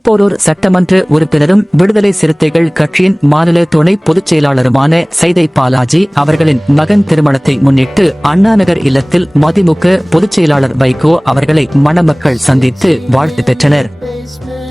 திருப்போரூர் சட்டமன்ற உறுப்பினரும் விடுதலை சிறுத்தைகள் கட்சியின் மாநில துணை பொதுச் செயலாளருமான சைதை பாலாஜி அவர்களின் மகன் திருமணத்தை முன்னிட்டு அண்ணாநகர் இல்லத்தில் மதிமுக பொதுச் செயலாளர் வைகோ அவர்களை மணமக்கள் சந்தித்து வாழ்த்து பெற்றனர்.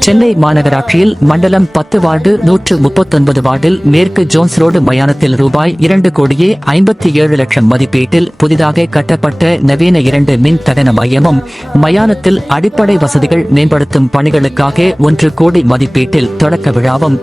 சென்னை மாநகராட்சியில் மண்டலம் பத்து வார்டு நூற்று முப்பத்தொன்பது வார்டில் மேற்கு ஜோன்ஸ் ரோடு மயானத்தில் ரூபாய் இரண்டு கோடியே ஐம்பத்தி ஏழு லட்சம் மதிப்பீட்டில் புதிதாக கட்டப்பட்ட நவீன இரண்டு மின் தகன மையமும் மயானத்தில் அடிப்படை வசதிகள் மேம்படுத்தும் பணிகளுக்காக ஒன்று கோடி மதிப்பீட்டில் தொடக்க விழாவும்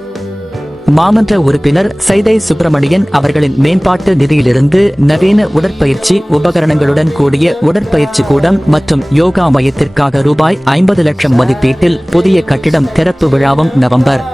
மாமன்ற உறுப்பினர் சைதை சுப்பிரமணியன் அவர்களின் மேம்பாட்டு நிதியிலிருந்து நவீன உடற்பயிற்சி உபகரணங்களுடன் கூடிய உடற்பயிற்சி கூடம் மற்றும் யோகா மையத்திற்காக ரூபாய் ஐம்பது லட்சம் மதிப்பீட்டில் புதிய கட்டிடம் திறப்பு விழாவும் நவம்பர்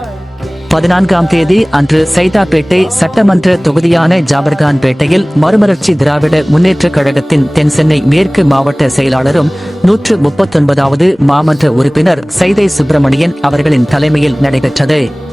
பதினான்காம் தேதி அன்று சைதாப்பேட்டை சட்டமன்ற தொகுதியான ஜாபர்கான்பேட்டையில் மறுமலர்ச்சி திராவிட முன்னேற்றக் கழகத்தின் தென் சென்னை மேற்கு மாவட்ட செயலாளரும் நூற்று முப்பத்தொன்பதாவது மாமன்ற உறுப்பினர் சைதை சுப்பிரமணியன் அவர்களின் தலைமையில் நடைபெற்றது.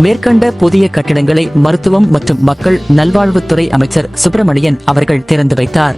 மேற்கண்ட புதிய கட்டிடங்களை மருத்துவம் மற்றும் மக்கள் நல்வாழ்வுத்துறை அமைச்சர் சுப்பிரமணியன் அவர்கள் திறந்து வைத்தார்.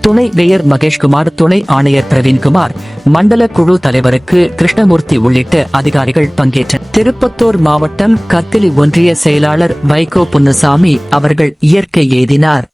துணை மேயர் மகேஷ்குமார் துணை ஆணையர் பிரவீன்குமார் மண்டல குழு தலைவருக்கு கிருஷ்ணமூர்த்தி உள்ளிட்ட அதிகாரிகள் பங்கேற்றனர். திருப்பத்தூர் மாவட்டம் கத்திலி ஒன்றிய செயலாளர் வைகோ புன்னசாமி அவர்கள் இயற்கை எய்தினார்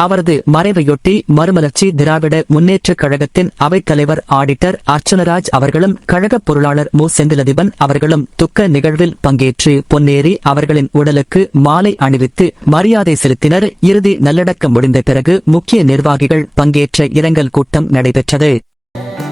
அவரது மறைவையொட்டி மறுமலர்ச்சி திராவிட முன்னேற்றக் கழகத்தின் அவைத்தலைவர் ஆடிட்டர் அர்ச்சனராஜ் அவர்களும் கழகப் பொருளாளர் மு. செந்திலதிபன் அவர்களும் துக்க நிகழ்வில் பங்கேற்று பொன்னேறி அவர்களின் உடலுக்கு மாலை அணிவித்து மரியாதை செலுத்தினர். இறுதி நல்லடக்கம் முடிந்த பிறகு முக்கிய நிர்வாகிகள் பங்கேற்ற இரங்கல் கூட்டம் நடைபெற்றது.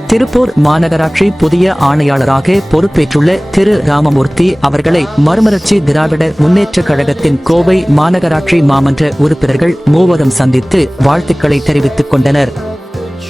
திருப்பூர் மாநகராட்சி புதிய ஆணையாளராக பொறுப்பேற்றுள்ள திரு. ராமமூர்த்தி அவர்களை மறுமலர்ச்சி திராவிட முன்னேற்றக் கழகத்தின் கோவை மாநகராட்சி மாமன்ற உறுப்பினர்கள் மூவரும் சந்தித்து வாழ்த்துக்களை தெரிவித்துக் கொண்டனர்.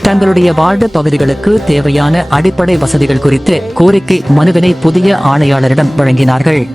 தங்களுடைய வார்டு பகுதிகளுக்கு தேவையான அடிப்படை வசதிகள் குறித்து கோரிக்கை மனுவினை புதிய ஆணையாளரிடம் வழங்கினார்கள்.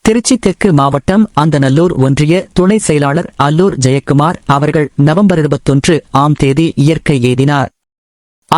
திருச்சி தெற்கு மாவட்டம் அந்தநல்லூர் ஒன்றிய துணை செயலாளர் அல்லூர் ஜெயக்குமார் அவர்கள் நவம்பர் இருபத்தொன்று ஆம் தேதி இயற்கை எய்தினார்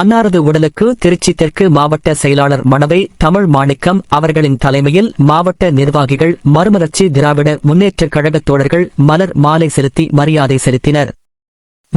அன்னாரது உடலுக்கு திருச்சி தெற்கு மாவட்ட செயலாளர் மணவை தமிழ் மாணிக்கம் அவர்களின் தலைமையில் மாவட்ட நிர்வாகிகள் மறுமலர்ச்சி திராவிட முன்னேற்றக் கழகத் தோழர்கள் மலர் மாலை செலுத்தி மரியாதை செலுத்தினர்.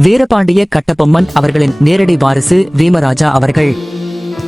வீரபாண்டிய கட்டபொம்மன் அவர்களின் நேரடி வாரிசு வீமராஜா அவர்கள்.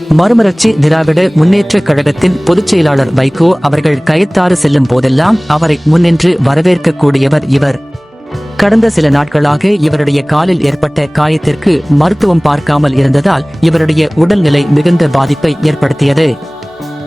மறுமலர்ச்சி திராவிட முன்னேற்றக் கழகத்தின் பொதுச் செயலாளர் வைகோ அவர்கள் கயத்தாறு செல்லும் போதெல்லாம் அவரை முன்னின்று வரவேற்கக்கூடியவர் இவர். கடந்த சில நாட்களாக இவருடைய காலில் ஏற்பட்ட காயத்திற்கு மருத்துவம் பார்க்காமல் இருந்ததால் இவருடைய உடல்நிலை மிகுந்த பாதிப்பை ஏற்படுத்தியது.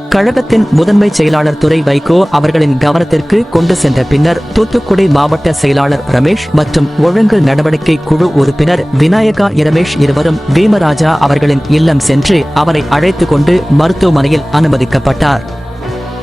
கழகத்தின் முதன்மை செயலாளர் துறை வைகோ அவர்களின் கவனத்திற்கு கொண்டு சென்ற பின்னர் தூத்துக்குடி மாவட்ட செயலாளர் ரமேஷ் மற்றும் ஒழுங்கு நடவடிக்கை குழு உறுப்பினர் விநாயகா இரமேஷ் இருவரும் பீமராஜா அவர்களின் இல்லம் சென்று அவரை அழைத்துக் கொண்டு மருத்துவமனையில் அனுமதிக்கப்பட்டார்.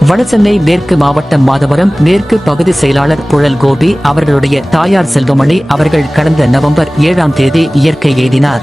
வடசென்னை மேற்கு மாவட்டம் மாதவரம் மேற்கு பகுதி செயலாளர் குழல் கோபி அவர்களுடைய தாயார் செல்வமணி அவர்கள் கடந்த நவம்பர் ஏழாம் தேதி இயற்கை எய்தினார்.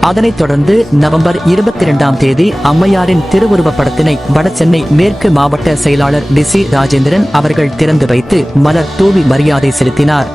அதனைத் தொடர்ந்து நவம்பர் இருபத்தி இரண்டாம் தேதி அம்மையாரின் திருவுருவப் படத்தினை வடசென்னை மேற்கு மாவட்ட செயலாளர் டிசி ராஜேந்திரன் அவர்கள் திறந்து வைத்து மலர் தூவி மரியாதை செலுத்தினார்.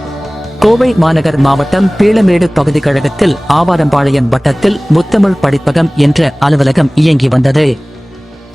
கோவை மாநகர் மாவட்டம் பீளமேடு பகுதி கழகத்தில் ஆவாரம்பாளையம் வட்டத்தில் முத்தமிழ் படிப்பகம் என்ற அலுவலகம் இயங்கி வந்தது.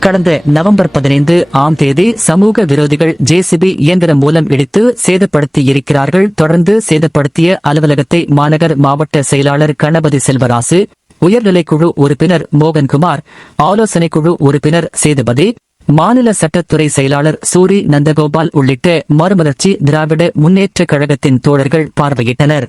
கடந்த நவம்பர் பதினைந்து ஆம் தேதி சமூக விரோதிகள் ஜேசிபி இயந்திரம் மூலம் இடித்து சேதப்படுத்தி இருக்கிறார்கள் தொடர்ந்து சேதப்படுத்திய அலுவலகத்தை மாநகர் மாவட்ட செயலாளர் கணபதி செல்வராசு உயர்நிலைக்குழு உறுப்பினர் மோகன்குமார் ஆலோசனை குழு உறுப்பினர் சேதுபதி மாநில சட்டத்துறை செயலாளர் சூரி நந்தகோபால் உள்ளிட்ட மறுமலர்ச்சி திராவிட முன்னேற்றக் கழகத்தின் தோழர்கள் பார்வையிட்டனர்.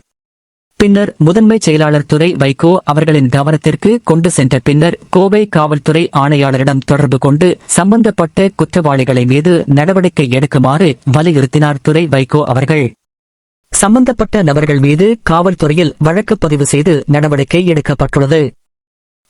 பின்னர் முதன்மை செயலாளர் துறை வைகோ அவர்களின் கவனத்திற்கு கொண்டு சென்ற பின்னர் கோவை காவல்துறை ஆணையாளரிடம் தொடர்பு கொண்டு சம்பந்தப்பட்ட குற்றவாளிகளை மீது நடவடிக்கை எடுக்குமாறு வலியுறுத்தினார் துறை வைகோ அவர்கள். சம்பந்தப்பட்ட நபர்கள் மீது காவல்துறையில் வழக்கு பதிவு செய்து நடவடிக்கை எடுக்கப்பட்டுள்ளது.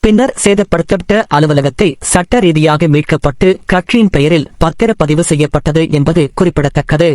பின்னர் சேதப்படுத்தப்பட்ட அலுவலகத்தை சட்ட ரீதியாக மீட்கப்பட்டு கட்சியின் பெயரில் பத்திரப்பதிவு செய்யப்பட்டது என்பது குறிப்பிடத்தக்கது.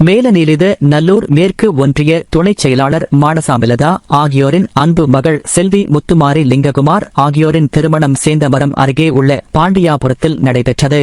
மேலநீலித நல்லூர் மேற்கு ஒன்றிய துணைச் செயலாளர் மானசாமிலதா ஆகியோரின் அன்பு மகள் செல்வி முத்துமாரி லிங்ககுமார் ஆகியோரின் திருமணம் சேந்தமரம் அருகே உள்ள பாண்டியாபுரத்தில் நடைபெற்றது.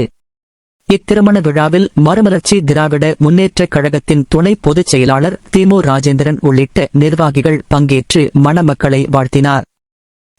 இத்திருமண விழாவில் மறுமலர்ச்சி திராவிட முன்னேற்றக் கழகத்தின் துணை பொதுச் செயலாளர் திமு ராஜேந்திரன் உள்ளிட்ட நிர்வாகிகள் பங்கேற்று மணமக்களை வாழ்த்தினார்.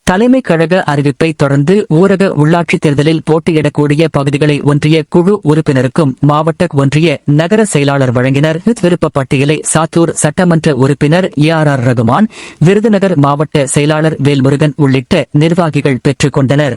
தலைமை கழக அறிவிப்பை தொடர்ந்து ஊரக உள்ளாட்சித் தேர்தலில் போட்டியிடக்கூடிய பகுதிகளை ஒன்றிய குழு உறுப்பினருக்கும் மாவட்ட ஒன்றிய நகர செயலாளர் வழங்கினர். விருப்ப பட்டியலை சாத்தூர் சட்டமன்ற உறுப்பினர் A R R Rahman Virudhunagar மாவட்ட செயலாளர் வேல்முருகன் உள்ளிட்ட நிர்வாகிகள் பெற்றுக் கொண்டனர்.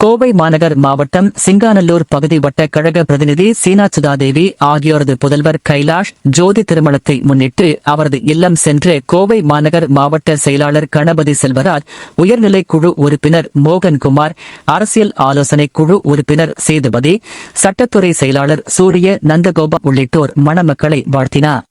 கோவை மாநகர் மாவட்டம் சிங்காநல்லூர் பகுதி வட்ட கழக பிரதிநிதி சீனா சுதாதேவி ஆகியோரது புதல்வர் கைலாஷ் ஜோதி திருமணத்தை முன்னிட்டு அவரது இல்லம் சென்று கோவை மாநகர் மாவட்ட செயலாளர் கணபதி செல்வராஜ் உயர்நிலை குழு உறுப்பினர் மோகன்குமார் அரசியல் ஆலோசனை குழு உறுப்பினர் சேதுபதி சட்டத்துறை செயலாளர் சூரிய நந்தகோபா உள்ளிட்டோர் மணமக்களை வாழ்த்தினார்.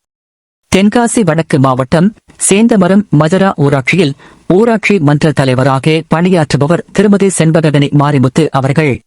தென்காசி வடக்கு மாவட்டம் சேந்தமரம் மஜரா ஊராட்சியில் ஊராட்சி மன்ற தலைவராக பணியாற்றுபவர் திருமதி செண்பகவனி மாரிமுத்து அவர்கள்.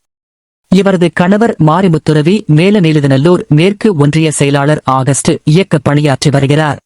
இவரது கணவர் மாரிமுத்துரவி மேலநீலிதநல்லூர் மேற்கு ஒன்றிய செயலாளர் ஆகஸ்ட் இயக்க பணியாற்றி வருகிறார்.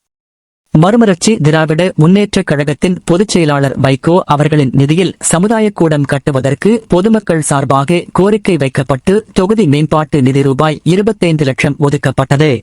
மறுமலர்ச்சி திராவிட முன்னேற்றக் கழகத்தின் பொதுச் செயலாளர் வைகோ அவர்களின் நிதியில் சமுதாய கூடம் கட்டுவதற்கு பொதுமக்கள் சார்பாக கோரிக்கை வைக்கப்பட்டு தொகுதி மேம்பாட்டு நிதி ரூபாய் இருபத்தைந்து லட்சம் ஒதுக்கப்பட்டது.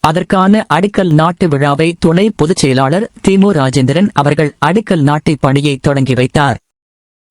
அதற்கான அடிக்கல் நாட்டு விழாவை துணை பொதுச் செயலாளர் திமு ராஜேந்திரன் அவர்கள் அடிக்கல் நாட்டை பணியை தொடங்கி வைத்தார்.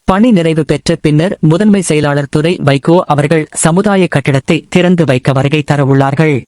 பணி நிறைவு பெற்ற பின்னர் முதன்மை செயலாளர் துறை வைகோ அவர்கள் சமுதாய கட்டிடத்தை திறந்து வைக்க வருகை தரவுள்ளார்கள்.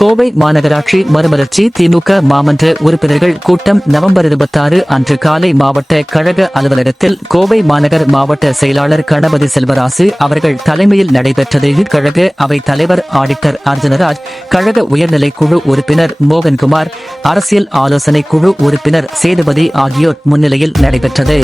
கோவை மாநகராட்சி மறுமலர்ச்சி திமுக மாமன்ற உறுப்பினர்கள் கூட்டம் நவம்பர் இருபத்தாறு அன்று காலை மாவட்ட கழக அலுவலகத்தில் கோவை மாநகர் மாவட்ட செயலாளர் கணபதி செல்வராசு அவர்கள் தலைமையில் நடைபெற்றது. கழக அவை தலைவர் ஆடிட்டர் அர்ஜுனராஜ் கழக உயர்நிலை குழு உறுப்பினர் மோகன்குமார் அரசியல் ஆலோசனை குழு உறுப்பினர் சேதுபதி ஆகியோர் முன்னிலையில் நடைபெற்றது.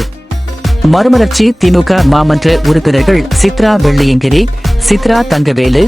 மறுமலர்ச்சி திமுக மாமன்ற உறுப்பினர்கள் சித்ரா வெள்ளியங்கிரி சித்ரா தங்கவேலு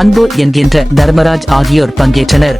அன்பு என்கின்ற தர்மராஜ் ஆகியோர் பங்கேற்றனர்.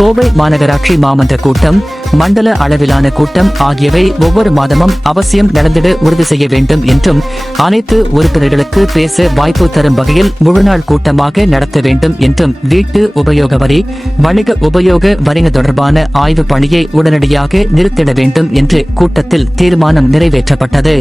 கோவை மாநகராட்சி மாமன்ற கூட்டம் மண்டல அளவிலான கூட்டம் ஆகியவை ஒவ்வொரு மாதமும் அவசியம் நடந்திட உறுதி செய்ய வேண்டும் என்றும் அனைத்து உறுப்பினர்களுக்கு பேச வாய்ப்பு தரும் வகையில் முழுநாள் கூட்டமாக நடத்த வேண்டும் என்றும் வீட்டு உபயோக வரி வணிக உபயோக வரிங்க தொடர்பான ஆய்வு பணியை உடனடியாக நிறுத்திட வேண்டும் என்று கூட்டத்தில் தீர்மானம் நிறைவேற்றப்பட்டது.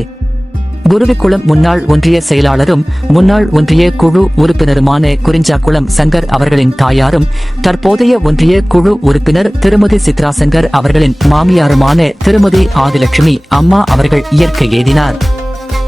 குருவிக்குளம் முன்னாள் ஒன்றிய செயலாளரும் முன்னாள் ஒன்றிய குழு உறுப்பினருமான குறிஞ்சாக்குளம் சங்கர் அவர்களின் தாயாரும் தற்போதைய ஒன்றிய குழு உறுப்பினர் திருமதி சித்ரா சங்கர் அவர்களின் மாமியாருமான திருமதி ஆதிலட்சுமி அம்மா அவர்கள் இயற்கை எய்தினார்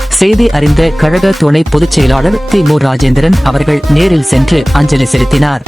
செய்தி அறிந்த கழக துணை பொதுச் செயலாளர் திமு ராஜேந்திரன் அவர்கள் நேரில் சென்று அஞ்சலி செலுத்தினார்.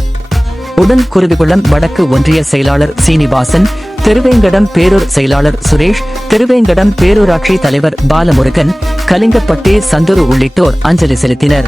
உடன் குருவிகுளம் வடக்கு ஒன்றிய செயலாளர் சீனிவாசன் திருவேங்கடம் பேரூர் செயலாளர் சுரேஷ் திருவேங்கடம் பேரூராட்சி தலைவர் பாலமுருகன் கலிங்கப்பட்டி சந்துரு உள்ளிட்டோர் அஞ்சலி செலுத்தினர்.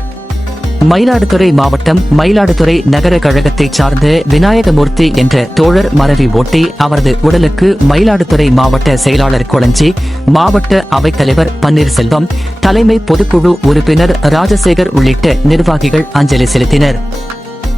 மயிலாடுதுறை மாவட்டம் மயிலாடுதுறை நகர கழகத்தைச் சார்ந்த விநாயகமூர்த்தி என்ற தோழர் மரவி ஓட்டி அவரது உடலுக்கு மயிலாடுதுறை மாவட்ட செயலாளர் கொளஞ்சி மாவட்ட அவைத்தலைவர் பன்னீர்செல்வம் தலைமை பொதுக்குழு உறுப்பினர் ராஜசேகர் உள்ளிட்ட நிர்வாகிகள் அஞ்சலி செலுத்தினர்.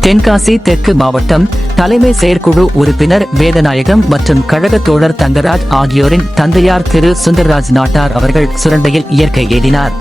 தென்காசி தெற்கு மாவட்டம் தலைமை செயற்குழு உறுப்பினர் வேதநாயகம் மற்றும் கழக தோழர் தங்கராஜ் ஆகியோரின் தந்தையார் திரு. சுந்தரராஜ் நாட்டார் அவர்கள் சுரண்டையில் இயற்கை எய்தினார்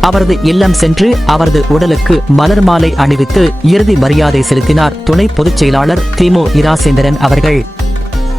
அவரது இல்லம் சென்று அவரது உடலுக்கு மலர் மாலை அணிவித்து இறுதி மரியாதை செலுத்தினார். துணை பொதுச் செயலாளர் திமு இராசேந்திரன் அவர்கள்.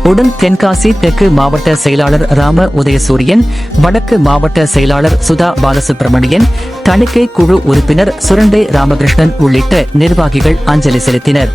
உடன் தென்காசி தெற்கு மாவட்ட செயலாளர் ராம உதயசூரியன் வடக்கு மாவட்ட செயலாளர் சுதா பாலசுப்ரமணியன் தணிக்கை குழு உறுப்பினர் சுரண்டை ராமகிருஷ்ணன் உள்ளிட்ட நிர்வாகிகள் அஞ்சலி செலுத்தினர்.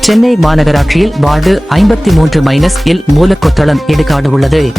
சென்னை மாநகராட்சியில் வார்டு ஐம்பத்தி மூன்று மைனஸ் இல் மூலக்கொத்தளம் இடுகாடு உள்ளது.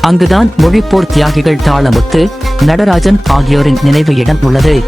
அங்குதான் மொழிப்போர் தியாகிகள் தாளமுத்து நடராஜன் ஆகியோரின் நினைவு இடம் உள்ளது.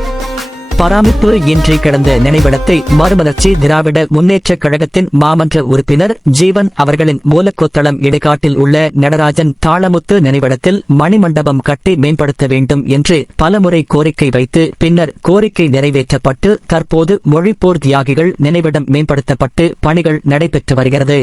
பராமரிப்பு இன்றி கடந்த நினைவிடத்தை மறுமலர்ச்சி திராவிட முன்னேற்றக் கழகத்தின் மாமன்ற உறுப்பினர் ஜீவன் அவர்களின் மூலக்கொத்தளம் இடைக்காட்டில் உள்ள நடராஜன் தாளமுத்து நினைவிடத்தில் மணிமண்டபம் கட்டி மேம்படுத்த வேண்டும் என்று பலமுறை கோரிக்கை வைத்து பின்னர் கோரிக்கை நிறைவேற்றப்பட்டு தற்போது மொழிப்போர் தியாகிகள் நினைவிடம் மேம்படுத்தப்பட்டு பணிகள் நடைபெற்று வருகிறது.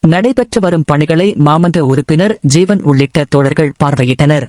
நடைபெற்று வரும் பணிகளை மாமன்ற உறுப்பினர் ஜீவன் உள்ளிட்ட தோழர்கள் பார்வையிட்டனர்.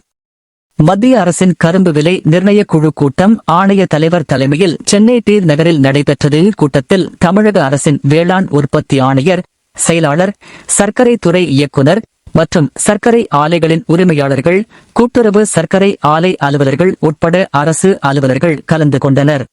மத்திய அரசின் கரும்பு விலை நிர்ணய குழு கூட்டம் ஆணைய தலைவர் தலைமையில் சென்னை தீர் நகரில் நடைபெற்றது. கூட்டத்தில் தமிழக அரசின் வேளாண் உற்பத்தி ஆணையர் செயலாளர் சர்க்கரை துறை இயக்குனர் மற்றும் சர்க்கரை ஆலைகளின் உரிமையாளர்கள் கூட்டுறவு சர்க்கரை ஆலை அலுவலர்கள் உட்பட அரசு அலுவலர்கள் கலந்து கொண்டனர்.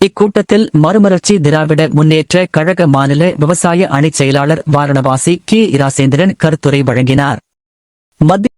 இக்கூட்டத்தில் மறுமலர்ச்சி திராவிட முன்னேற்ற கழக மாநில விவசாய அணிச் செயலாளர் வாரணவாசி கே. இராசேந்திரன் கருத்துரை வழங்கினார். மத்திய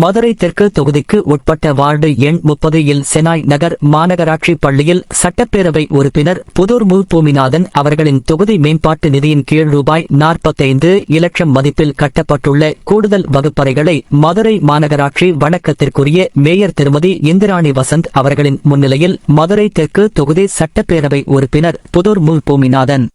மதுரை தெற்கு தொகுதிக்கு உட்பட்ட வார்டு எண் முப்பது இல் செனாய் நகர் மாநகராட்சி பள்ளியில் சட்டப்பேரவை உறுப்பினர் புதூர் மு. பூமிநாதன் அவர்களின் தொகுதி மேம்பாட்டு நிதியின் கீழ் ரூபாய் நாற்பத்தைந்து இலட்சம் மதிப்பில் கட்டப்பட்டுள்ள கூடுதல் வகுப்பறைகளை மதுரை மாநகராட்சி வணக்கத்திற்குரிய மேயர் திருமதி இந்திராணி வசந்த் அவர்களின் முன்னிலையில் மதுரை தெற்கு தொகுதி சட்டப்பேரவை உறுப்பினர் புதூர் மு. பூமிநாதன்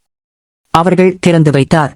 அவர்கள் திறந்து வைத்தார்.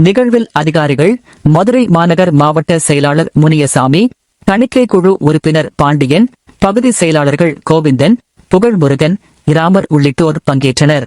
நிகழ்வில் அதிகாரிகள் மதுரை மாநகர் மாவட்ட செயலாளர் முனியசாமி தணிக்கை குழு உறுப்பினர் பாண்டியன் பகுதி செயலாளர்கள் கோவிந்தன் புகழ்முருகன் இராமர் உள்ளிட்டோர் பங்கேற்றனர்.